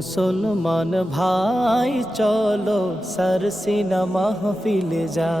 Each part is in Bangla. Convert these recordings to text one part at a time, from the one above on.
মুসলমান ভাই, চলো সরসিনা মাহফিলে যা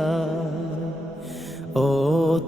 ও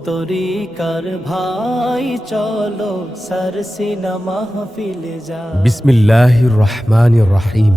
তরিকার ভাই, চলো সরসিনা মাহফিলে যা বিসমিল্লাহ রহমান রহিম।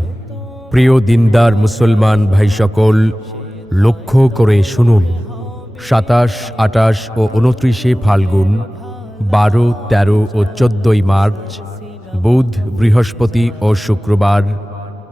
প্রিয় দিনদার মুসলমান ভাই সকল, লক্ষ্য করে শুনুন। সাতাশ আটাশ ও উনত্রিশে ফাল্গুন, বারো, তেরো ও চোদ্দই মার্চ বুধ, বৃহস্পতি ও শুক্রবার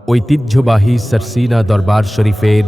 ঐতিহ্যবাহী সারসিনা দরবার শরীফের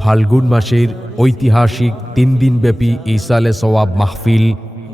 ফাল্গুন মাসের ঐতিহাসিক তিন দিনব্যাপী ইসালে সওয়াব মাহফিল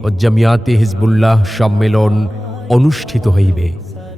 ও জামিয়াতে হিজবুল্লাহ সম্মেলন অনুষ্ঠিত হইবে।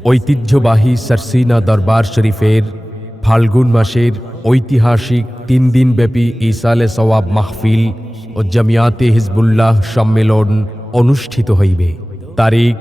ঐতিহ্যবাহী সারসিনা দরবার শরীফের ফাল্গুন মাসের ঐতিহাসিক তিন দিনব্যাপী ইসালে সওয়াব মাহফিল ও জামিয়াতে হিজবুল্লাহ সম্মেলন অনুষ্ঠিত হইবে। তারিখ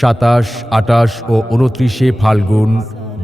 সাতাশ আটাশ ও উনত্রিশে ফাল্গুন,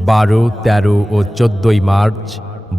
বারো, তেরো ও চোদ্দই মার্চ,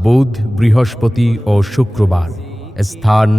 বুধ, বৃহস্পতি ও শুক্রবার, স্থান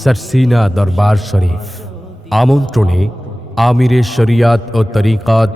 সরসিনা দরবার শরীফ। আমন্ত্রণে আমিরে শরিয়াত ও তরিকাত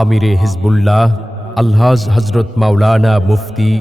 আমিরে হিজবুল্লাহ, আলহাজ হজরত মাওলানা মুফতি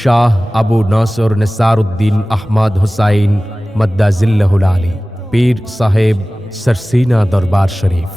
শাহ আবু নাসর নেসারুদ্দিন আহমদ হুসাইন মদ্দাজিল্লাহুল আলী, পীর সাহেব সরসিনা দরবার শরীফ।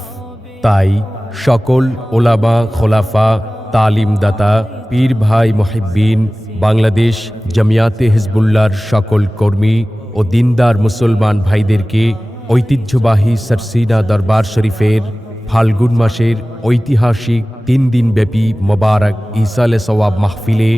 তাই সকল ওলামা, খোলাফা, তালিমদাতা, পীর ভাই মহিব্বিন, বাংলাদেশ জামিয়াতে হিজবুল্লাহর সকল কর্মী ও দিনদার মুসলমান ভাইদেরকে ঐতিহ্যবাহী সরসিনা দরবার শরীফের ফাল্গুন মাসের ঐতিহাসিক তিন দিনব্যাপী মোবারক ইসালে সওয়াব মাহফিলে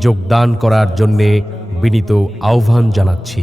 যোগদান করার জন্যে বিনীত আহ্বান জানাচ্ছি।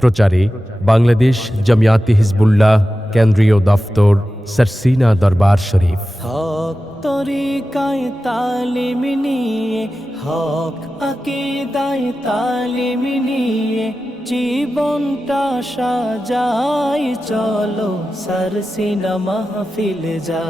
প্রচারে বাংলাদেশ জামিয়াতে হিজবুল্লাহ কেন্দ্রীয় দফতর সরসিনা দরবার শরীফ। হক তরিকায় তালিম নিয়ে হক আকিদায় তালিম নিয়ে জীবনটা সাজাই চলো সরসিনা মাহফিলে যা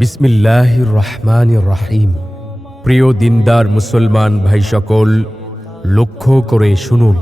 বিসমিল্লাহ রহমান রাহিম। প্রিয় দিনদার মুসলমান ভাই সকল লক্ষ্য করে শুনুন।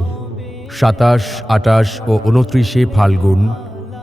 সাতাশ আটাশ ও উনত্রিশে ফাল্গুন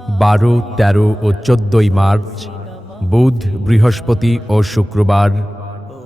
বারো, তেরো ও চোদ্দই মার্চ, বুধ, বৃহস্পতি ও শুক্রবার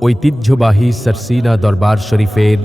ঐতিহ্যবাহী সরসিনা দরবার শরীফের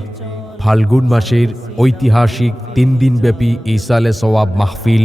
ফাল্গুন মাসের ঐতিহাসিক তিন দিনব্যাপী ইসালে সওয়াব মাহফিল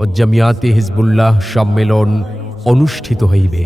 ও জামিয়াতে হিজবুল্লাহ সম্মেলন অনুষ্ঠিত হইবে।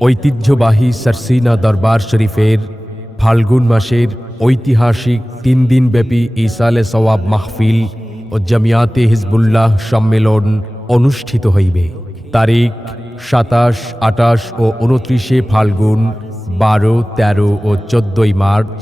ঐতিহ্যবাহী সরসিনা দরবার শরীফের ফাল্গুন মাসের ঐতিহাসিক তিন দিনব্যাপী ইসালে সওয়াব মাহফিল ও জামিয়াতে হিজবুল্লাহ সম্মেলন অনুষ্ঠিত হইবে। তারিখ সাতাশ আটাশ ও উনত্রিশে ফাল্গুন, বারো, তেরো ও চোদ্দই মার্চ,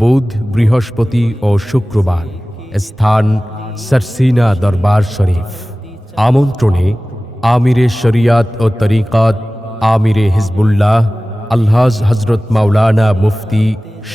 বুধ, বৃহস্পতি ও শুক্রবার। স্থান সরসিনা দরবার শরীফ। আমন্ত্রণে আমিরে শরিয়াত ও তরিকাত আমিরে হিজবুল্লাহ, আলহাজ হজরত মাওলানা মুফতি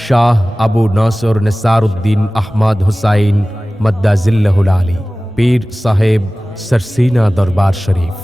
শাহ আবু নাসর নেসারুদ্দিন আহমদ হুসাইন মদ্দাজিল্লাহুল আলী, পীর সাহেব সরসিনা দরবার শরীফ।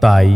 তাই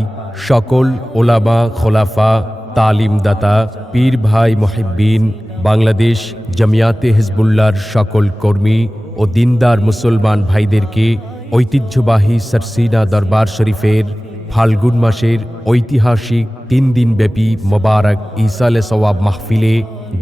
সকল ওলামা, খোলাফা, তালিমদাতা পীর ভাই মহিব্বিন, বাংলাদেশ জামিয়াতে হিজবুল্লাহর সকল কর্মী ও দিনদার মুসলমান ভাইদেরকে ঐতিহ্যবাহী সরসিনা দরবার শরীফের ফাল্গুন মাসের ঐতিহাসিক তিন দিনব্যাপী মোবারক ইসালে সওয়াব মাহফিলে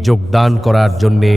যোগদান করার জন্যে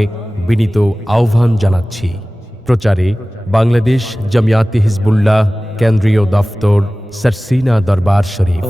বিনীত আহ্বান জানাচ্ছি। প্রচারে বাংলাদেশ জামিয়াতে হিজবুল্লাহ কেন্দ্রীয় দফতর সরসিনা দরবার শরীফ।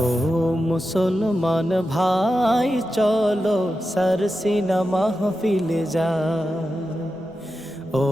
মুসলমান ভাই, চলো সরসিনা মাহফিলে যা ও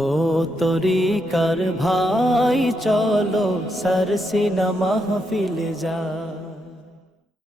তরিকার ভাই, চলো সরসিনা মাহফিলে যা